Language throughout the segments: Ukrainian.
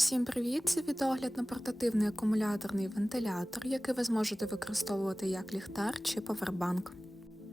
Всім привіт! Це відеогляд на портативний акумуляторний вентилятор, який ви зможете використовувати як ліхтар чи павербанк.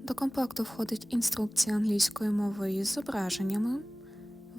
До комплекту входить інструкція англійською мовою із зображеннями,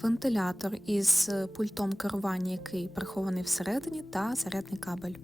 вентилятор із пультом керування, який прихований всередині, та зарядний кабель.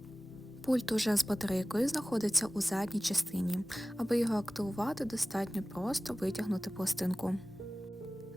Пульт уже з батарейкою знаходиться у задній частині. Аби його активувати, достатньо просто витягнути пластинку.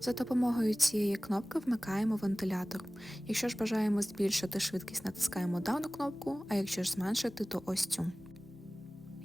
За допомогою цієї кнопки вмикаємо вентилятор. Якщо ж бажаємо збільшити швидкість, натискаємо дану кнопку, а якщо ж зменшити, то ось цю.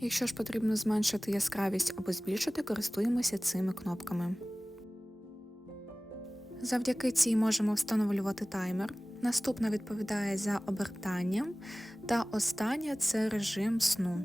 Якщо ж потрібно зменшити яскравість або збільшити, користуємося цими кнопками. Завдяки цій можемо встановлювати таймер. Наступна відповідає за обертання. Та остання це режим сну.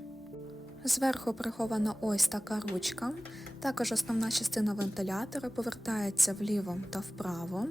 Зверху прихована ось така ручка. Також основна частина вентилятора повертається вліво та вправо,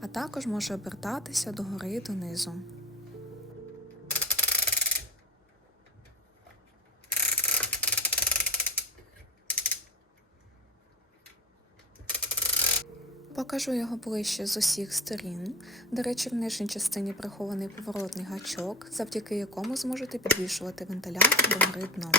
а також може обертатися догори і донизу. Покажу його ближче з усіх сторін. До речі, в нижній частині прихований поворотний гачок, завдяки якому зможете підвішувати вентилятор догори дном.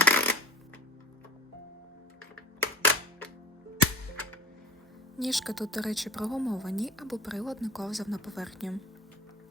Ніжки тут, до речі, прогумовані, або прилад не ковзав на поверхню.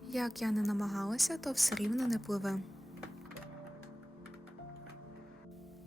Як я не намагалася, то все рівно не пливе.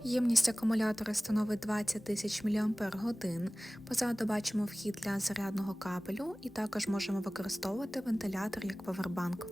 Ємність акумулятора становить 20 тисяч мАч. Позаду бачимо вхід для зарядного кабелю і також можемо використовувати вентилятор як павербанк.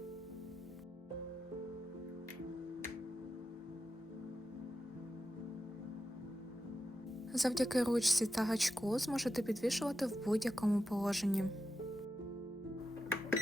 Завдяки ручці та гачку зможете підвішувати в будь-якому положенні.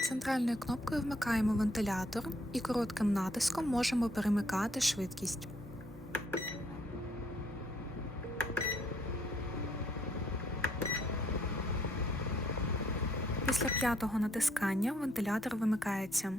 Центральною кнопкою вмикаємо вентилятор і коротким натиском можемо перемикати швидкість. Після п'ятого натискання вентилятор вимикається.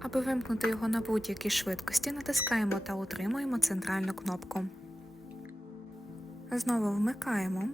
Аби вимкнути його на будь-якій швидкості, натискаємо та утримуємо центральну кнопку. Знову вмикаємо.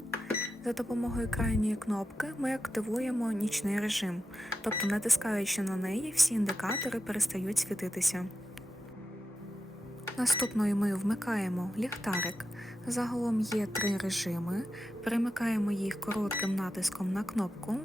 За допомогою крайньої кнопки ми активуємо нічний режим, тобто натискаючи на неї, всі індикатори перестають світитися. Наступною ми вмикаємо ліхтарик. Загалом є три режими. Перемикаємо їх коротким натиском на кнопку,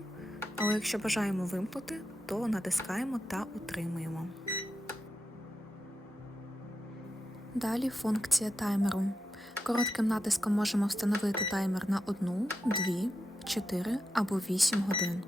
але якщо бажаємо вимкнути, то натискаємо та утримуємо. Далі функція таймеру. Коротким натиском можемо встановити таймер на 1, 2, 4 або 8 годин.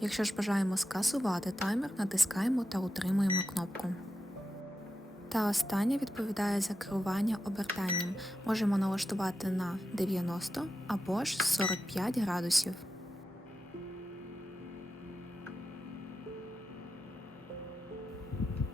Якщо ж бажаємо скасувати таймер, натискаємо та утримуємо кнопку. Та остання відповідає за керування обертанням. Можемо налаштувати на 90 або ж 45 градусів.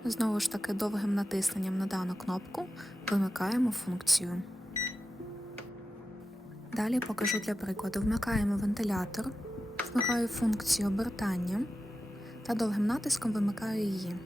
Знову ж таки довгим натисненням на дану кнопку вимикаємо функцію. Далі покажу для прикладу. Вмикаємо вентилятор, вмикаю функцію обертання та довгим натиском вимикаю її.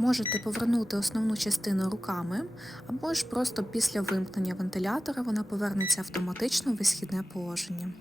Можете повернути основну частину руками, або ж просто після вимкнення вентилятора вона повернеться автоматично в висхідне положення.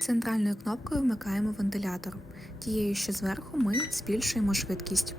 Центральною кнопкою вмикаємо вентилятор. Тією, що зверху, ми збільшуємо швидкість.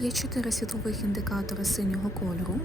Є чотири світлових індикатори синього кольору,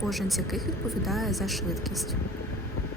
кожен з яких відповідає за швидкість.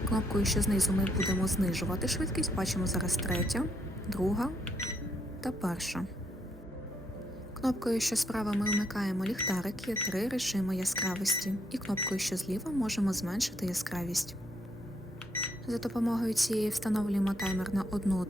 Кнопкою, що знизу ми будемо знижувати швидкість, бачимо зараз третя, друга та перша. Кнопкою, що справа ми вмикаємо ліхтарик, є три режими яскравості, і кнопкою, що зліва можемо зменшити яскравість. За допомогою цієї встановлюємо таймер на 1, 2,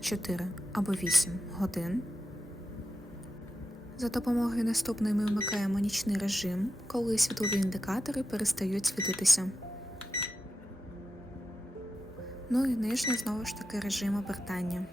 4 або 8 годин. За допомогою наступної ми вмикаємо нічний режим, коли світлові індикатори перестають світитися. Ну і нижній знову ж таки режим обертання.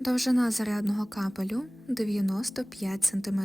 Довжина зарядного кабелю 95 см.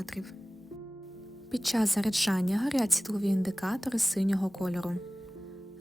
Під час заряджання горять світлові індикатори синього кольору.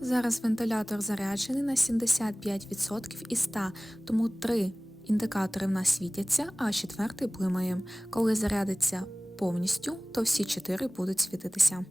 Зараз вентилятор заряджений на 75% із 100, тому три індикатори в нас світяться, а четвертий блимає. Коли зарядиться повністю, то всі чотири будуть світитися.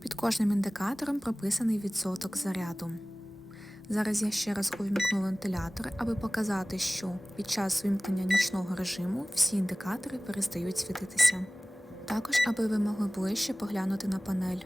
Під кожним індикатором прописаний відсоток заряду. Зараз я ще раз увімкну вентилятор, аби показати, що під час вимкнення нічного режиму всі індикатори перестають світитися. Також, аби ви могли ближче поглянути на панель.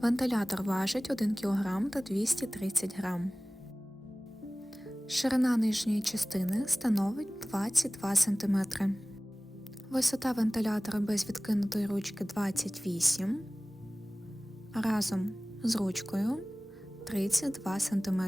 Вентилятор важить 1 кг та 230 г. Ширина нижньої частини становить 22 см. Висота вентилятора без відкинутої ручки 28 разом з ручкою 32 см.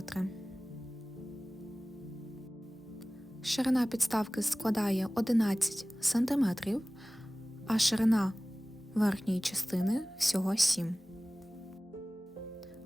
Ширина підставки складає 11 см, а ширина верхньої частини всього 7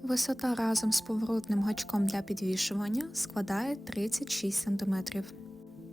Висота разом з поворотним гачком для підвішування складає 36 см.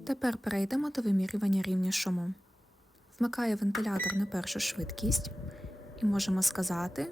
Тепер перейдемо до вимірювання рівня шуму. Вмикаю вентилятор на першу швидкість і можемо сказати,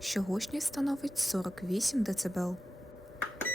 що гучність становить 48 дБ.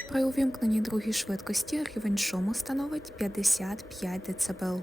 При увімкненні другій швидкості рівень шуму становить 55 дБ.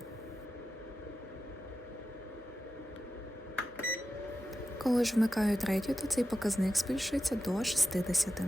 Коли ж вмикаю третю, то цей показник збільшується до 60.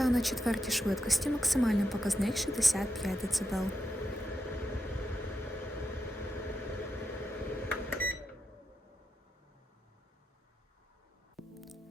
Та на четвертій швидкості максимальний показник 65 дБ.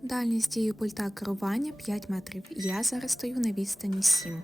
Дальність дії пульта керування 5 метрів. Я зараз стою на відстані 7.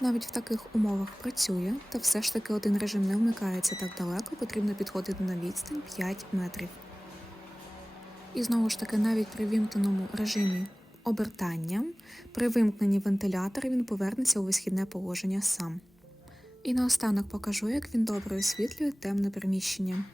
Навіть в таких умовах працює, та все ж таки один режим не вмикається так далеко, потрібно підходити на відстань 5 метрів. І знову ж таки, навіть при вімкненому режимі обертання, при вимкненні вентилятора він повернеться у висхідне положення сам. І наостанок покажу, як він добре освітлює темне приміщення.